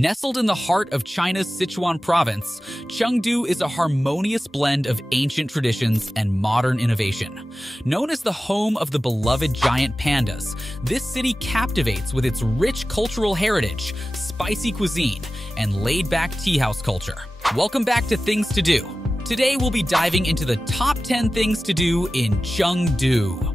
Nestled in the heart of China's Sichuan province, Chengdu is a harmonious blend of ancient traditions and modern innovation. Known as the home of the beloved giant pandas, this city captivates with its rich cultural heritage, spicy cuisine, and laid back teahouse culture. Welcome back to Things to Do. Today we'll be diving into the top 10 things to do in Chengdu.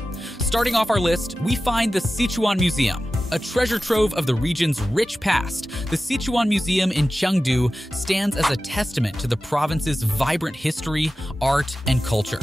Starting off our list, we find the Sichuan Museum. A treasure trove of the region's rich past, the Sichuan Museum in Chengdu stands as a testament to the province's vibrant history, art, and culture.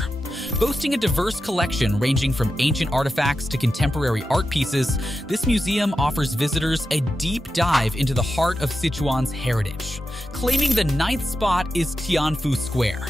Boasting a diverse collection ranging from ancient artifacts to contemporary art pieces, this museum offers visitors a deep dive into the heart of Sichuan's heritage. Claiming the ninth spot is Tianfu Square.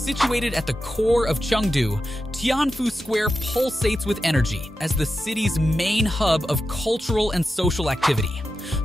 Situated at the core of Chengdu, Tianfu Square pulsates with energy as the city's main hub of cultural and social activity.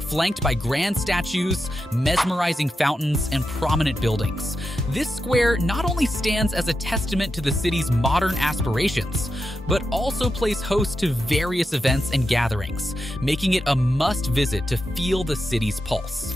Flanked by grand statues, mesmerizing fountains, and prominent buildings, this square not only stands as a testament to the city's modern aspirations, but also plays host to various events and gatherings, making it a must visit to feel the city's pulse.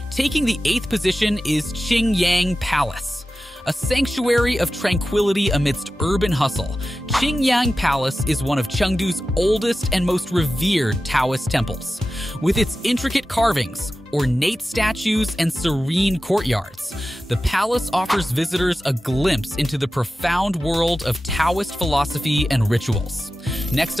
Taking the eighth position is Qingyang Palace a sanctuary of tranquility amidst urban hustle, Qingyang Palace is one of Chengdu's oldest and most revered Taoist temples. With its intricate carvings, ornate statues, and serene courtyards, the palace offers visitors a glimpse into the profound world of Taoist philosophy and rituals. Next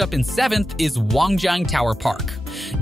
up in seventh is Wangjiang Tower Park.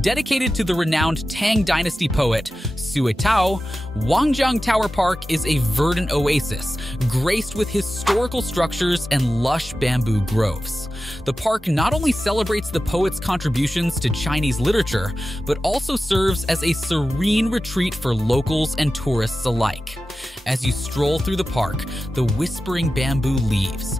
Dedicated to the renowned Tang Dynasty poet Xue Tao, Wangjiang Tower Park is a verdant oasis, graced with historical structures and lush bamboo groves. The park not only celebrates the poet's contributions to Chinese literature, but also serves as a serene retreat for locals and tourists alike. As you stroll through the park, the whispering bamboo leaves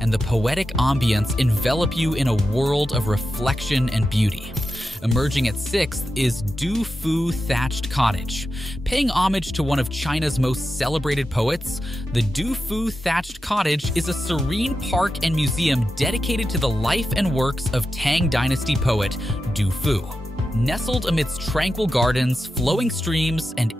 and the poetic ambience envelop you in a world of reflection and beauty. Emerging at sixth is Du Fu Thatched Cottage. Paying homage to one of China's most celebrated poets, the Du Fu Thatched Cottage is a serene park and museum dedicated to the life and works of Tang Dynasty poet Du Fu. Nestled amidst tranquil gardens, flowing streams, and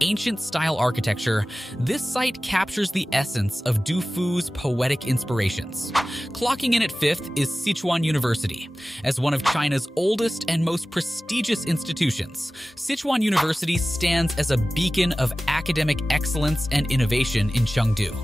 ancient style architecture, this site captures the essence of Du Fu's poetic inspirations. Clocking in at fifth is Sichuan University. As one of China's oldest and most prestigious institutions, Sichuan University stands as a beacon of academic excellence and innovation in Chengdu.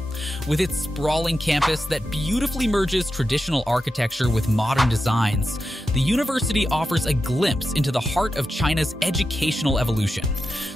With its sprawling campus that beautifully merges traditional architecture with modern designs, the university offers a glimpse into the heart of China's educational evolution.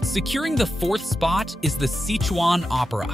Securing the fourth spot is the Sichuan Opera,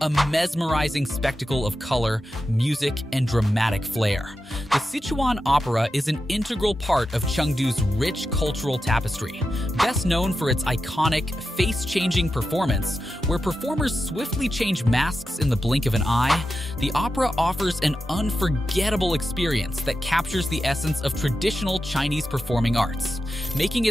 a mesmerizing spectacle of color, music, and dramatic flair. The Sichuan Opera is an integral part of Chengdu's rich cultural tapestry, best known for its iconic, face-changing performance, where performers swiftly change masks in the blink of an eye. The opera offers an unforgettable experience that captures the essence of traditional Chinese performing arts, making Making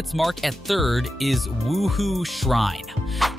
its mark at third is Wuhou Shrine.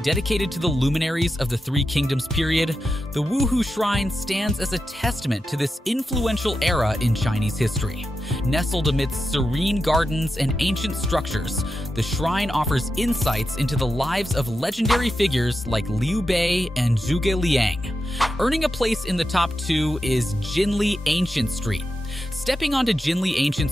Dedicated to the luminaries of the Three Kingdoms period, the Wuhou Shrine stands as a testament to this influential era in Chinese history. Nestled amidst serene gardens and ancient structures, the shrine offers insights into the lives of legendary figures like Liu Bei and Zhuge Liang. Earning a place in the top two is Jinli Ancient Street, Stepping onto Jinli Ancient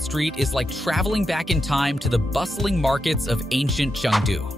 Street is like traveling back in time to the bustling markets of ancient Chengdu.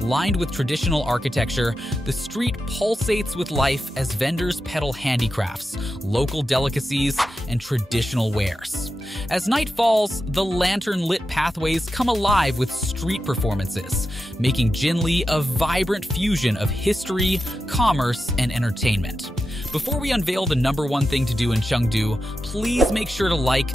Lined with traditional architecture, the street pulsates with life as vendors peddle handicrafts, local delicacies, and traditional wares. As night falls, the lantern lit pathways come alive with street performances, making Jinli a vibrant fusion of history, commerce, and entertainment. Before we unveil the number one thing to do in Chengdu, please make sure to like,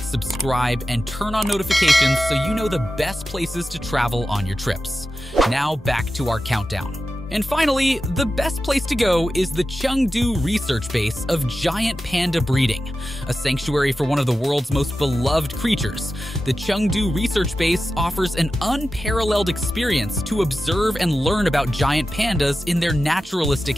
subscribe, and turn on notifications so you know the best places to travel on your trips. Now back to our countdown. And finally, the best place to go is the Chengdu Research Base of Giant Panda Breeding, a sanctuary for one of the world's most beloved creatures. The Chengdu Research Base offers an unparalleled experience to observe and learn about giant pandas in their naturalistic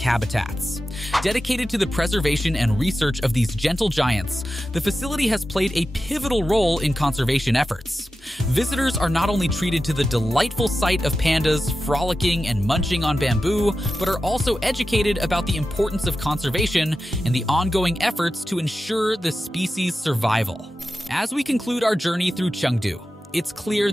habitats. Dedicated to the preservation and research of these gentle giants, the facility has played a pivotal role in conservation efforts. Visitors are not only treated to the delightful sight of pandas frolicking and munching on bamboo, but are also educated about the importance of conservation and the ongoing efforts to ensure the species' survival. As we conclude our journey through Chengdu, it's clear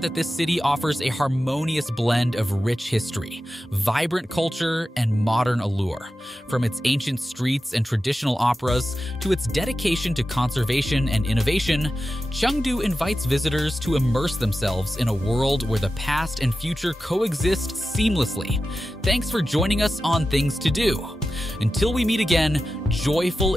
that this city offers a harmonious blend of rich history, vibrant culture, and modern allure. From its ancient streets and traditional operas to its dedication to conservation and innovation, Chengdu invites visitors to immerse themselves in a world where the past and future coexist seamlessly. Thanks for joining us on Things to Do. Until we meet again, joyful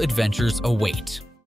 adventures await.